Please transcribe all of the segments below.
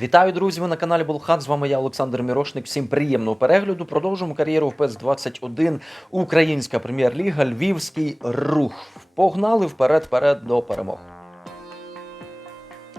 Вітаю, друзі! Ви на каналі Булхан. З вами я, Олександр Мірошник. Всім приємного перегляду. Продовжуємо кар'єру в ПЕС 21 Українська прем'єр-ліга, Львівський рух. Погнали вперед-вперед до перемог.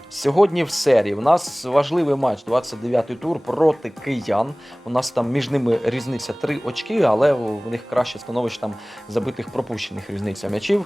Сьогодні в серії у нас важливий матч, 29-й тур проти киян. У нас там між ними різниця 3 очки, але у них краще становище там забитих пропущених різниця м'ячів.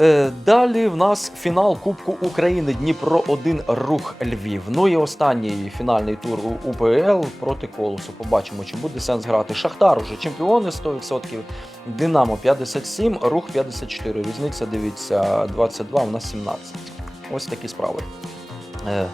Е, Далі в нас фінал Кубку України Дніпро 1 рух Львів. Ну і останній фінальний тур у УПЛ проти Колосу. Побачимо, чи буде сенс грати. Шахтар уже чемпіони 100%. Динамо 57, рух 54. Різниця, дивіться, 22, у нас 17. Ось такі справи. Е,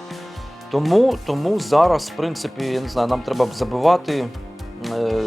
Тому, тому зараз, в принципі, я не знаю, нам треба б забивати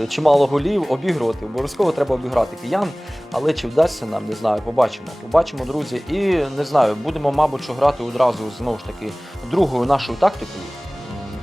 чимало голів, обігрувати. Обов'язково треба обіграти киян, але чи вдасться нам, не знаю, побачимо. Побачимо, друзі. І не знаю, будемо, мабуть, що грати одразу знову ж таки другою нашою тактикою.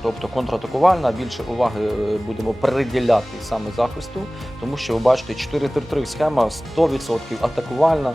Тобто контратакувальна, більше уваги е, будемо приділяти саме захисту, тому що ви бачите 4-3-3 схема 100% атакувальна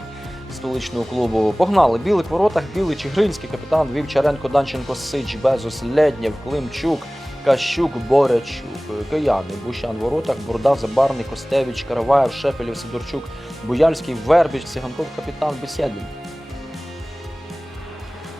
столичного клубу. Погнали. Білих воротах, білий Чигринський, капітан Вівчаренко, Данченко, Сич, Безус, Леднєв, Климчук, Кащук, Борячук, Кияни, Бущан воротах, Бурда, Забарний, Костевич, Караваєв, Шепелів, Сидорчук, Буяльський, Вербіч, Циганков, капітан Бесєдін.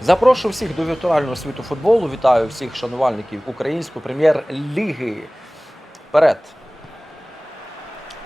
Запрошую всіх до віртуального світу футболу. Вітаю всіх шанувальників української прем'єр-ліги. Вперед!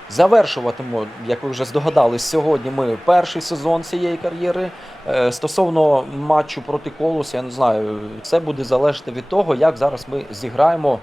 Завершуватимемо, як ви вже здогадались, сьогодні ми перший сезон цієї кар'єри. Е, Стосовно матчу проти Колосу, я не знаю, це буде залежати від того, як зараз ми зіграємо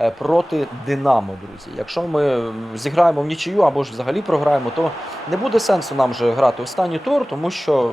е, проти Динамо, друзі. Якщо ми зіграємо в нічию або ж взагалі програємо, то не буде сенсу нам вже грати останній тур, тому що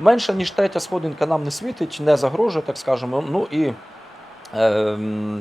менше ніж третя сходинка нам не світить, не загрожує, так скажемо. Ну і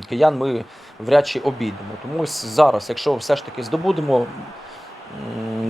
киян ми вряд чи обійдемо. Тому зараз, якщо все ж таки здобудемо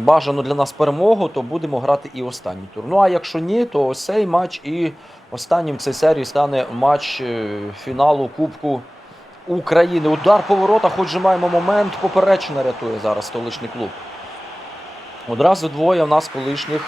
бажану для нас перемогу, то будемо грати і останній тур. Ну а якщо ні, то цей матч і останнім в цій серії стане матч е, фіналу Кубку України. Удар по хоч же маємо момент, поперечина рятує зараз столичний клуб. Одразу двоє в нас колишніх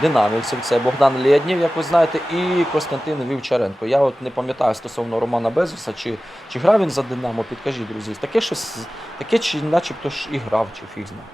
динамівців. Це Богдан Лєднєв, як ви знаєте, і Костянтин Вівчаренко. Я от не пам'ятаю стосовно Романа Безуса, чи, чи грав він за Динамо, підкажіть, друзі. Таке щось, таке чи начебто ж і грав, чи фіг знає.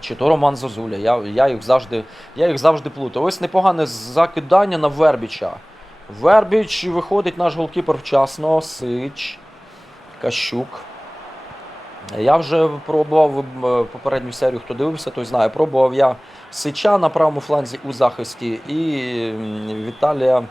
Чи то Роман Зозуля. Я, я, їх завжди, я їх завжди плутаю. Ось непогане закидання на Вербіча. Вербіч виходить наш голкіпер вчасно, Сич, Кащук. Я вже пробував е, попередню серію, хто дивився, той знає. Пробував я Сича на правому фланзі у захисті і Віталія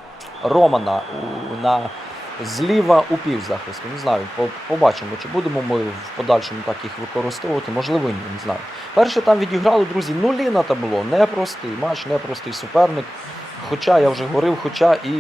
Романа на зліва у півзахисті. Не знаю, побачимо, чи будемо ми в подальшому так їх використовувати. Можливо, ні, не знаю. Перше там відіграли, друзі, нулі на табло. Непростий матч, непростий суперник. Хоча я вже говорив, хоча і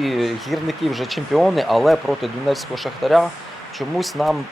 гірники вже чемпіони, але проти Донецького Шахтаря чомусь нам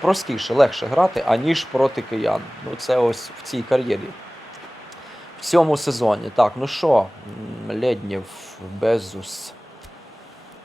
простіше, легше грати, аніж проти киян. Ну, це ось в цій кар'єрі. В цьому сезоні. Так, ну що, Леднєв, Безус.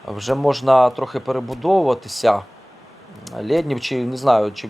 Вже можна трохи перебудовуватися. Леднєв, чи не знаю, чи,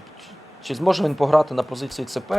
чи зможе він пограти на позиції ЦП.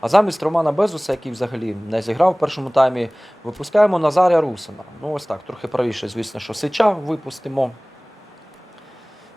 А замість Романа Безуса, який взагалі не зіграв в першому таймі, випускаємо Назаря Русина. Ну, ось так, трохи правіше, звісно, що Сича випустимо.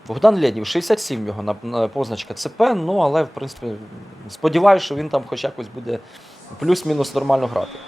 Богдан Лєднів, 67 його на- на позначка ЦП, ну але в принципі сподіваюся, що він там хоч якось буде плюс-мінус нормально грати.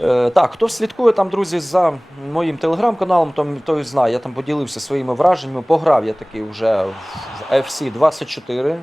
Е, так, хто слідкує там, друзі, за моїм телеграм-каналом, то той знає, я там поділився своїми враженнями. Пограв я таки вже в FC 24.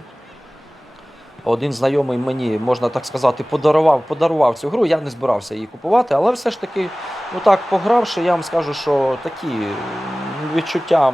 Один знайомий мені, можна так сказати, подарував, подарував цю гру. Я не збирався її купувати, але все ж таки, ну так, погравши, я вам скажу, що такі відчуття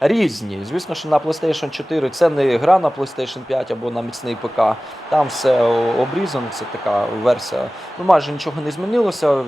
різні. Звісно, що на PlayStation 4 це не гра на PlayStation 5 або на міцний ПК. Там все обрізано, це така версія. Ну, майже нічого не змінилося,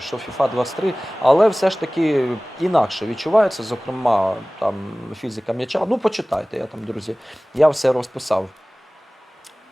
що FIFA 23, але все ж таки інакше відчувається, зокрема, там фізика м'яча. Ну, почитайте, я там, друзі, я все розписав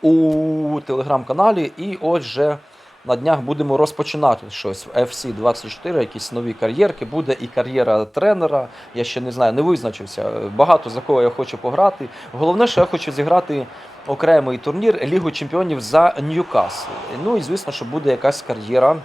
у телеграм-каналі. І ось вже на днях будемо розпочинати щось в FC 24, якісь нові кар'єрки. Буде і кар'єра тренера. Я ще не знаю, не визначився. Багато за кого я хочу пограти. Головне, що я хочу зіграти окремий турнір Лігу Чемпіонів за Ньюкасл. Ну і звісно, що буде якась кар'єра,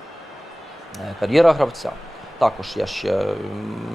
е, кар'єра гравця. також я ще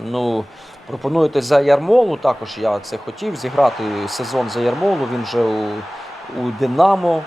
ну, пропонуєте за Ярмолу. Також я це хотів зіграти сезон за Ярмолу. Він вже у, у Динамо,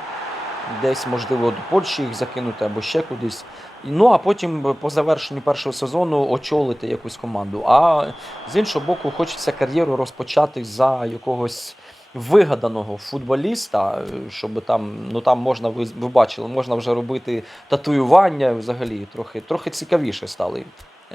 десь, можливо, до Польщі їх закинути або ще кудись. Ну, а потім по завершенню першого сезону очолити якусь команду. А з іншого боку, хочеться кар'єру розпочати за якогось вигаданого футболіста, е, щоб там, ну там можна, ви, бачили, можна вже робити татуювання взагалі. Трохи, трохи цікавіше стали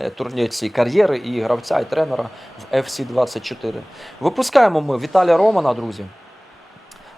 е, турні ці кар'єри і гравця, і тренера в FC 24. Випускаємо ми Віталія Романа, друзі.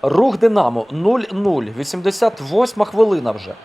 Рух Динамо 0-0. 88 хвилина вже.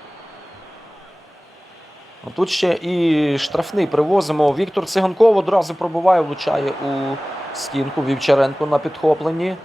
Тут ще і штрафний привозимо. Віктор Циганков одразу пробиває, влучає у стінку Вівчаренко на підхопленні.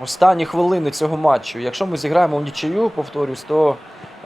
Останні хвилини цього матчу. Якщо ми зіграємо в нічию, повторюсь, то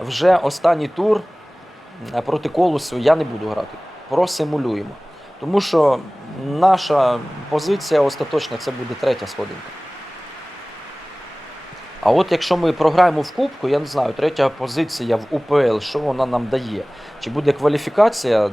вже останній тур е, проти колосу я не буду грати. Просимулюємо. Тому що наша позиція остаточна це буде третя сходинка. А от якщо ми програємо в Кубку, я не знаю, третя позиція в УПЛ, що вона нам дає? Чи буде кваліфікація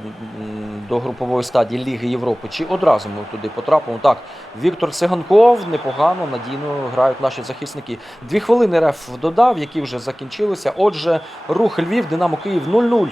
до групової стадії Ліги Європи, чи одразу ми туди потрапимо? Так, Віктор Циганков непогано, надійно грають наші захисники. Дві хвилини реф додав, які вже закінчилися. Отже, рух Львів, Динамо Київ 0-0.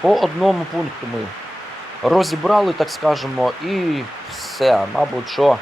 По одному пункту ми розібрали, так скажемо, і все. Мабуть, що.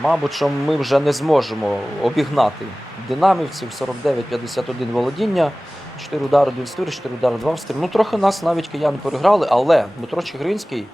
Мабуть, що ми вже не зможемо обігнати динамівців 49-51 володіння, 4 удари 1 стир, 4 удари 2 стир. Ну, трохи нас навіть кияни переграли, але Дмитро Чигиринський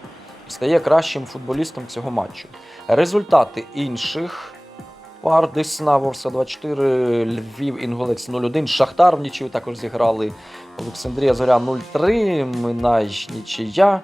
стає кращим футболістом цього матчу. Результати інших пар Десна, Ворса 24, Львів, Інгулець 0-1, Шахтар в нічию також зіграли. Олександрія Зоря 0-3, Минай нічия,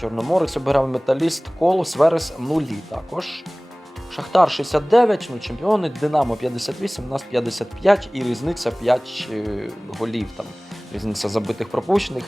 Чорноморець обіграв металіст, Колос, Верес 0 також. Шахтар 69, ну чемпіони, Динамо 58, у нас 55 і різниця 5 е, голів. Там різниця забитих пропущених.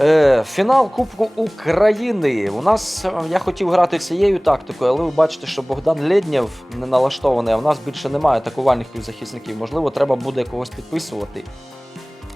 Е, фінал Кубку України. У нас е, я хотів грати цією тактикою, але ви бачите, що Богдан Леднєв не налаштований, а в нас більше немає атакувальних півзахисників. Можливо, треба буде когось підписувати.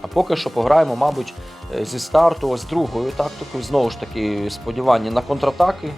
А поки що пограємо, мабуть, зі старту ось другою тактикою. Знову ж таки, сподівання на контратаки.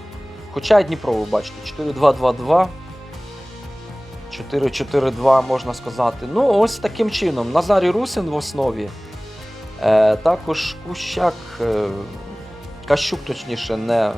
Хоча і Дніпро, ви бачите, 4-2-2-2. 4-4-2, можна сказати. Ну, ось таким чином. Назарій Русин в основі. Е, також Кущак, е, Кащук, точніше, не,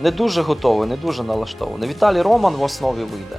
не дуже готовий, не дуже налаштований. Віталій Роман в основі вийде.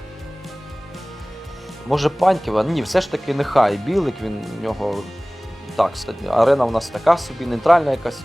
Може Паньківа? Ні, все ж таки нехай. Білик, він в нього. Так, арена у нас така собі, нейтральна якась.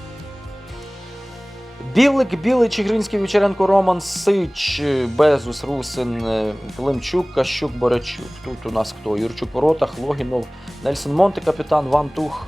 Білик, Білий, Чигиринський, Вечеренко, Роман, Сич, Безус, Русин, е, Климчук, Кащук, Борячук. Тут у нас хто? Юрчук Воротах, Логінов, Нельсон Монте, капітан, Вантух,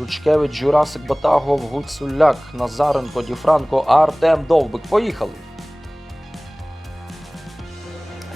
Лучкевич, Журасик, Батагов, Гуцуляк, Назаренко, Діфранко, Артем Довбик. Поїхали.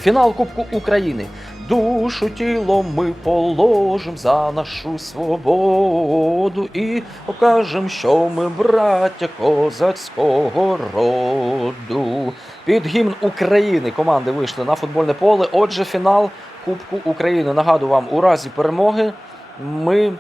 Фінал Кубку України. Душу тіло ми положим за нашу свободу і покажем, що ми браття козацького роду. Під гімн України команди вийшли на футбольне поле. Отже, фінал Кубку України. Нагадую вам, у разі перемоги ми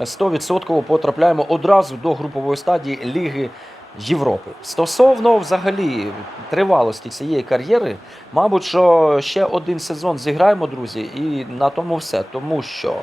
100% потрапляємо одразу до групової стадії Ліги Європи. Стосовно взагалі тривалості цієї кар'єри, мабуть, що ще один сезон зіграємо, друзі, і на тому все. Тому що,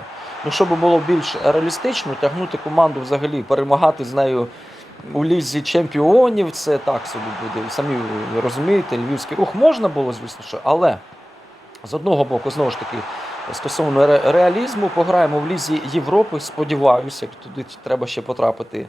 ну, щоб було більш реалістично, тягнути команду взагалі, перемагати з нею у лізі чемпіонів, це так собі буде. Самі розумієте, львівський рух можна було, звісно, що, але з одного боку, знову ж таки, стосовно ре- реалізму, пограємо в Лізі Європи, сподіваюся, туди треба ще потрапити.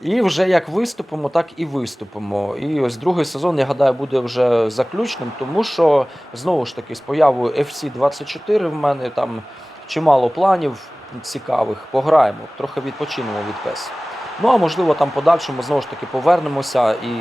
І вже як виступимо, так і виступимо. І ось другий сезон, я гадаю, буде вже заключним, тому що знову ж таки з появою FC 24 в мене там чимало планів цікавих. Пограємо, трохи відпочинемо від PES. Ну а можливо, там подальшому знову ж таки повернемося і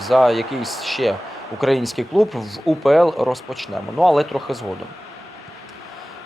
за якийсь ще український клуб в УПЛ розпочнемо. Ну але трохи згодом.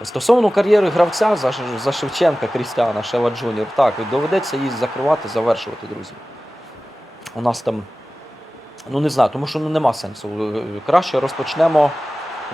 Стосовно кар'єри гравця за, Шевченка Крістіана Шева Джуніор, так, доведеться її закривати, завершувати, друзі. У нас там, ну не знаю, тому що ну, нема сенсу. Е, Краще розпочнемо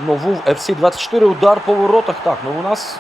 нову в FC 24 удар по воротах. Так, ну у нас,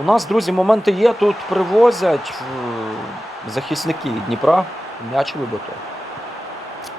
у нас, друзі, моменти є. Тут привозять е, захисники Дніпра. М'яч вибито.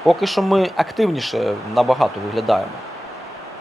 Поки що ми активніше набагато виглядаємо.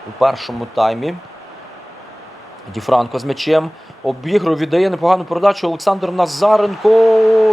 У першому таймі. Ді Франко з м'ячем. Обігрує, віддає непогану передачу. Олександр Назаренко.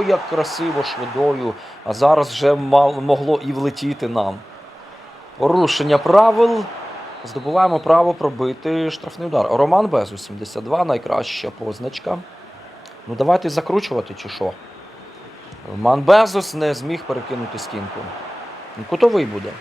Як красиво швидою. А зараз вже могло і влетіти нам. Порушення правил. Здобуваємо право пробити штрафний удар. Роман Безу, 72, найкраща позначка. Ну давайте закручувати чи що. Роман Безос не зміг перекинути стінку. Ну, Кутовий буде.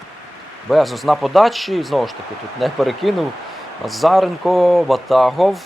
Безос на подачі. Знову ж таки, тут не перекинув. Назаренко, Ватагов.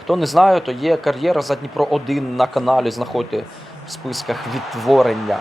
Хто не знає, то є кар'єра за Дніпро 1 на каналі. Знаходьте в списках відтворення.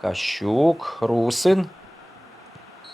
Кащук, Русин.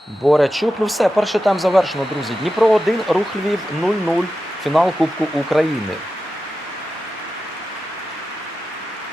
Борячук. Ну все, перший тайм завершено, друзі. Дніпро 1, рух Львів 0-0. Фінал Кубку України.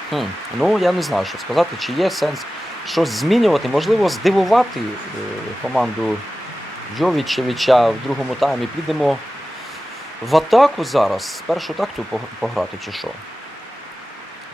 Хм, ну, я не знаю, що сказати, чи є сенс щось змінювати. Можливо, здивувати е, команду Йовічевича в другому таймі. Підемо в атаку зараз. Першу тактику пограти, чи що.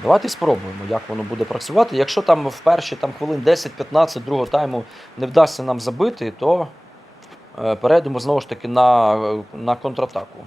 Давайте спробуємо, як воно буде працювати. Якщо там в перші там, хвилин 10-15 другого тайму не вдасться нам забити, то е, перейдемо знову ж таки на, на контратаку.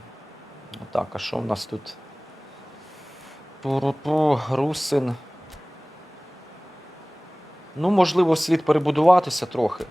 Так, а що в нас тут? Русин. Ну, можливо, слід перебудуватися трохи.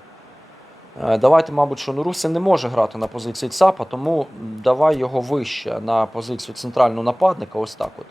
Е, Давайте, мабуть, що Нурусин не може грати на позиції ЦАПа, тому давай його вище на позицію центрального нападника, ось так от.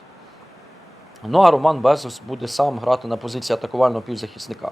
Ну, а Роман Безос буде сам грати на позиції атакувального півзахисника.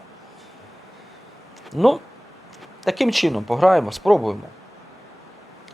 Ну, таким чином пограємо, спробуємо.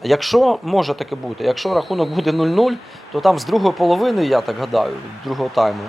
Якщо може таке бути, якщо рахунок буде 0-0, то там з другої половини, я так гадаю, другого тайму,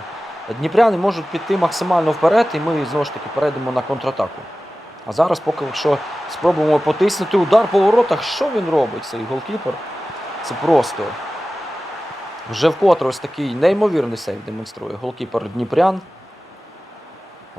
дніпряни можуть піти максимально вперед, і ми знову ж таки перейдемо на контратаку. А зараз, поки що спробуємо потиснути удар по воротах, що він робить, цей голкіпер? Це просто. Вже вкотре ось такий неймовірний сейв демонструє голкіпер Дніпрян.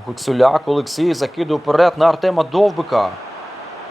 Гуцуляк Олексій закидує вперед на Артема Довбика.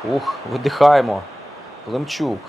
Ух, видихаємо. Климчук.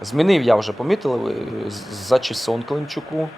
Змінив я вже, помітили ви з- за чесон Климчуку.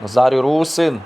Назарій Русин.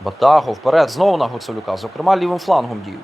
Батаго вперед. Знову на Гуцулюка. Зокрема, лівим флангом діють.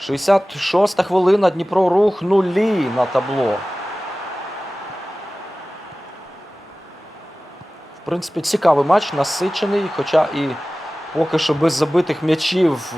66-та хвилина. Дніпро рух нулі на табло. В принципі, цікавий матч, насичений, хоча і поки що без забитих м'ячів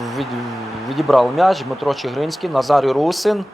відібрав м'яч Дмитро Чигринський, Назарій Русин.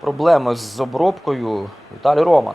Проблеми з обробкою Віталій Роман.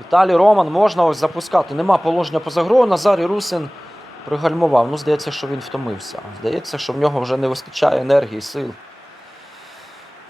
Віталій Роман можна ось запускати. Нема положення поза грою. Назарій Русин пригальмував. Ну, здається, що він втомився. Здається, що в нього вже не вистачає енергії, сил.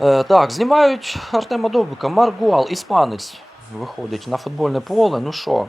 Е, так, знімають Артема Довбика. Маргуал, іспанець, виходить на футбольне поле. Ну що,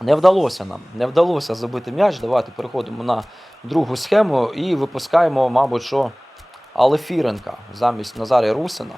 не вдалося нам. Не вдалося забити м'яч. Давайте переходимо на другу схему і випускаємо, мабуть, що Алефіренка замість Назарія Русина.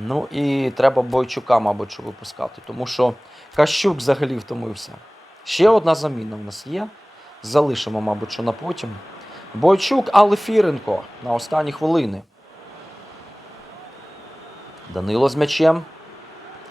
Ну і треба Бойчука, мабуть, що випускати, тому що Кащук взагалі втомився. Ще одна заміна в нас є. Залишимо, мабуть, що на потім. Бойчук, Алефіренко на останні хвилини. Данило з м'ячем.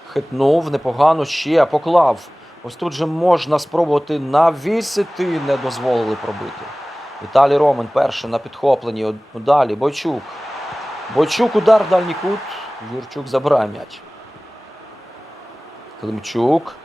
Хитнув непогано ще поклав. Ось тут же можна спробувати навісити, не дозволили пробити. Віталій Роман перший на підхопленні. Далі Бойчук. Бойчук удар в дальній кут. Юрчук забирає м'яч. Климчук.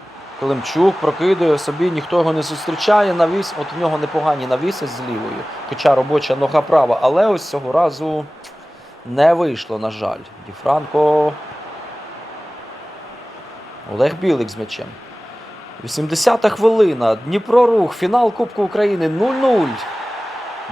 Климчук прокидує собі, ніхто його не зустрічає. Навіс, от в нього непогані навіси з лівої, хоча робоча нога права. Але ось цього разу не вийшло, на жаль. Ді Франко. Олег Білик з м'ячем. 80-та хвилина. Дніпро рух. Фінал Кубку України 0-0.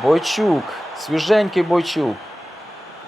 Бойчук. Свіженький Бойчук.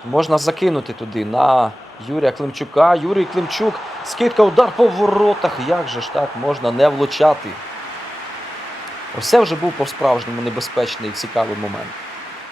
Можна закинути туди на Юрія Климчука. Юрій Климчук. Скидка, удар по воротах. Як же ж так можна не влучати? Це вже був по-справжньому небезпечний і цікавий момент.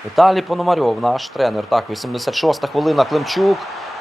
Віталій Пономарьов, наш тренер. Так, 86-та хвилина. Климчук.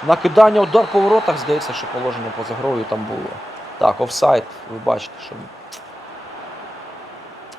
Накидання, удар по воротах. Здається, що положення поза грою там було. Так, офсайд. Ви бачите, що.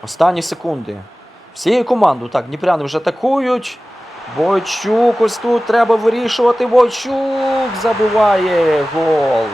Останні секунди. Всією командою. Так, Дніпряни вже атакують. Бойчук ось тут треба вирішувати. Бойчук забиває гол.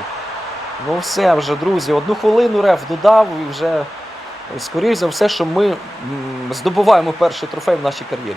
Ну все вже, друзі, одну хвилину реф додав і вже, скоріш за все, що ми здобуваємо перший трофей в нашій кар'єрі.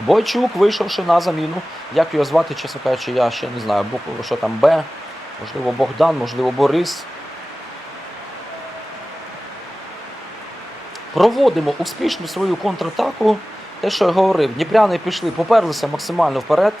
Бойчук, вийшовши на заміну. Як його звати, чесно кажучи, я ще не знаю. Що там Б, можливо, Богдан, можливо, Борис. Проводимо успішну свою контратаку. Те, що я говорив, Дніпряни пішли, поперлися максимально вперед.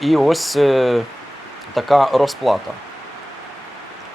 І, ось е, така розплата.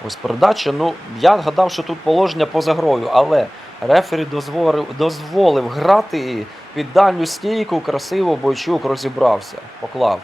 Ось передача. Ну, я гадав, що тут положення поза грою, але рефері дозволив, дозволив грати під дальню стійку, красиво Бойчук розібрався, поклав.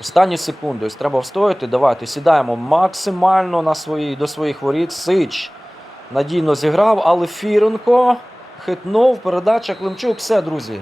Останні секунди, ось треба встояти. Давайте сідаємо максимально на свої, до своїх воріт. Сич надійно зіграв, але Фіренко хитнув. Передача Климчук. Все, друзі.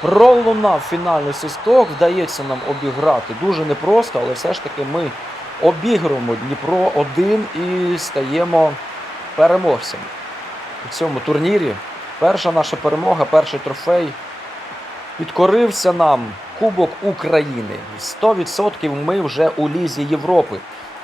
Пролунав фінальний свисток. Вдається нам обіграти. Дуже непросто, але все ж таки ми обігруємо Дніпро 1 і стаємо переможцями у цьому турнірі. Перша наша перемога, перший трофей. Підкорився нам Кубок України. 100% ми вже у Лізі Європи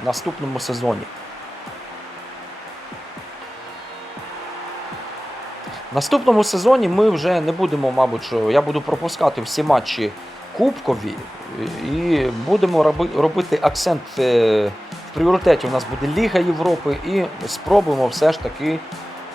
в наступному сезоні. Наступному сезоні ми вже не будемо, мабуть, що я буду пропускати всі матчі кубкові і будемо робити акцент е, в пріоритеті. У нас буде Ліга Європи і спробуємо все ж таки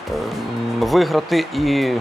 ем, виграти і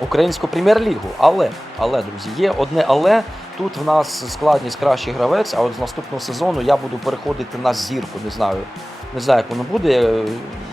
українську прем'єр-лігу. Але, але, друзі, є одне але. Тут в нас складність кращий гравець, а от з наступного сезону я буду переходити на зірку. Не знаю, не знаю, як воно буде. Е,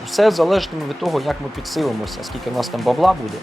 Все залежатиме від того, як ми підсилимося, скільки в нас там бабла буде.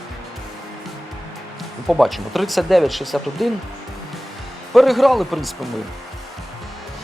Ну, побачимо. 39-61. Переграли, в принципі, ми.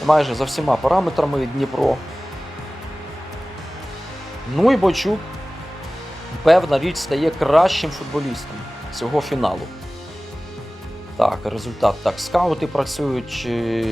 Майже за всіма параметрами Дніпро. Ну і Бочук, певна річ, стає кращим футболістом цього фіналу. Так, результат. Так, скаути працюють. е,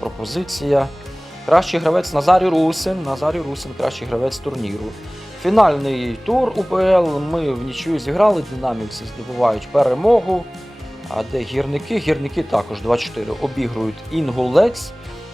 Пропозиція. Кращий гравець Назарій Русин. Назарій Русин, кращий гравець турніру. Фінальний тур УПЛ. Ми в нічию зіграли. Динамікси здобувають перемогу. А де гірники? Гірники також 2-4 обігрують Інгулець.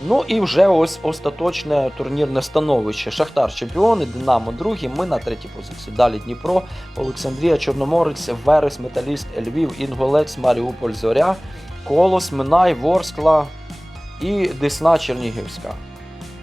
Ну і вже ось остаточне турнірне становище. Шахтар чемпіони, Динамо другі, ми на третій позиції. Далі Дніпро, Олександрія, Чорноморець, Верес, Металіст, Львів, Інгулець, Маріуполь, Зоря, Колос, Минай, Ворскла і Десна Чернігівська.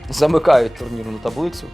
Замикають турнірну таблицю.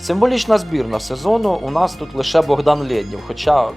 Символічна збірна сезону. У нас тут лише Богдан Лєднєв. Хоча,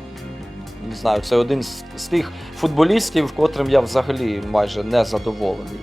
не знаю, це один з, тих футболістів, котрим я взагалі майже не задоволений.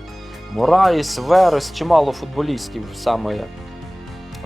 Мораїс, Верес, чимало футболістів саме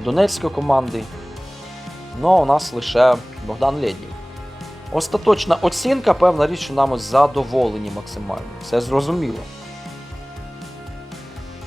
Донецької команди. Ну а у нас лише Богдан Лєднєв. Остаточна оцінка, певна річ, що нами задоволені максимально. Це зрозуміло.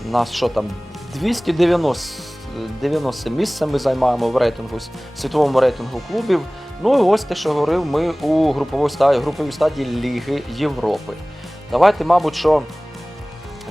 У нас що там? 290 90 місце ми займаємо в рейтингу, світовому рейтингу клубів. Ну і ось те, що говорив, ми у груповій стадії, груповій стадії Ліги Європи. Давайте, мабуть, що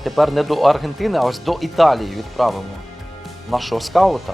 тепер не до Аргентини, а ось до Італії відправимо нашого скаута.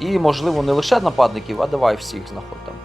І, можливо, не лише нападників, а давай всіх знаходимо.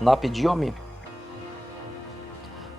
На підйомі.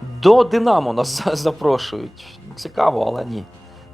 До Динамо нас запрошують. Цікаво, але ні.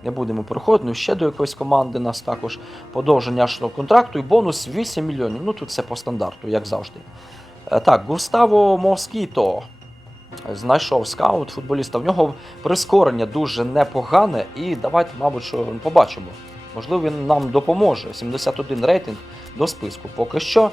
Не будемо переходити. Ну, ще до якоїсь команди нас також подовження контракту і бонус 8 мільйонів. Ну тут це по стандарту, як завжди. Е, Так, Густаво Москіто знайшов скаут футболіста. В нього прискорення дуже непогане. І давайте, мабуть, що побачимо. Можливо, він нам допоможе. 71 рейтинг до списку. Поки що.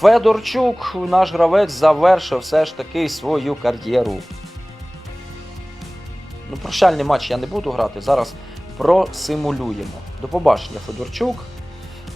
Федорчук, наш гравець, завершив все ж таки свою кар'єру. Ну, прощальний матч я не буду грати. Зараз просимулюємо. До побачення, Федорчук.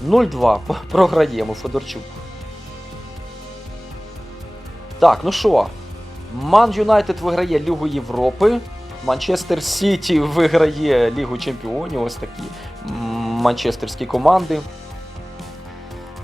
0-2. Програємо Федорчук. Так, ну що? Ман Юнайтед виграє Лігу Європи. Манчестер Сіті виграє Лігу Чемпіонів. Ось такі манчестерські команди.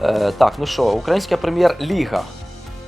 Е, так, ну що, Українська прем'єр-ліга.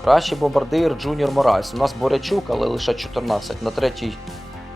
Кращий бомбардир Джуніор Морайс. У нас Борячук, але лише 14 на третій,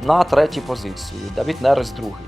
на третій позиції. Давід Нерес другий.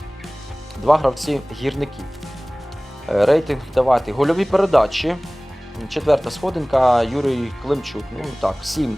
Два гравці гірників. Е, Рейтинг давати. Гольові передачі. Четверта сходинка Юрій Климчук. Ну так, сім.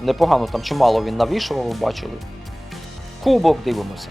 Непогано там чимало він навішував, ви бачили. Кубок дивимося.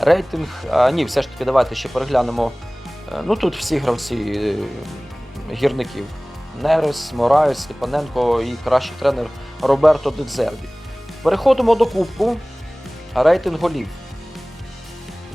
Рейтинг. А, ні, все ж таки, давайте ще переглянемо. Е, Ну тут всі гравці е, гірників. Нерес, Мораєс, Степаненко і кращий тренер Роберто Дедзербі. Переходимо до кубку. Рейтинг голів.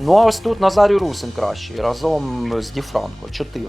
Ну а ось тут Назарій Русин кращий разом з Ді Франко. 4.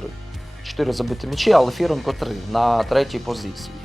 4 забиті м'ячі, але Фіренко 3 на третій позиції.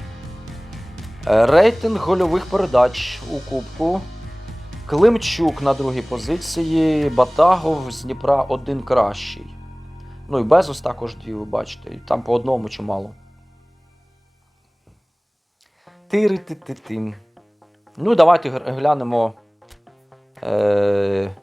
Е, Рейтинг гольових передач у кубку. Климчук на другій позиції, Батагов з Дніпра один кращий. Ну і Безус також дві, ви бачите. Там по одному чимало. тири ти ти тим Ну, давайте глянемо е-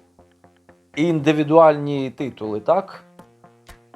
індивідуальні титули, так?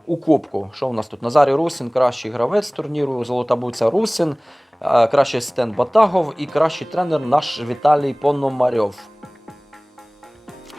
У Кубку. Що у нас тут? Назарій Русин, кращий гравець турніру, Золота Буця Русин, е, кращий асистент Батагов і кращий тренер наш Віталій Пономарьов.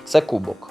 Це кубок.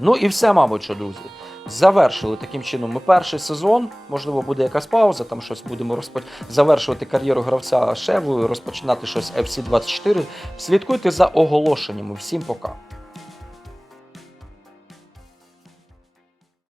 Ну і все, мабуть, що, друзі. Завершили таким чином ми перший сезон. Можливо, буде якась пауза, там щось будемо розпо... завершувати кар'єру гравця Шеву, розпочинати щось FC24. Слідкуйте за оголошеннями. Всім пока.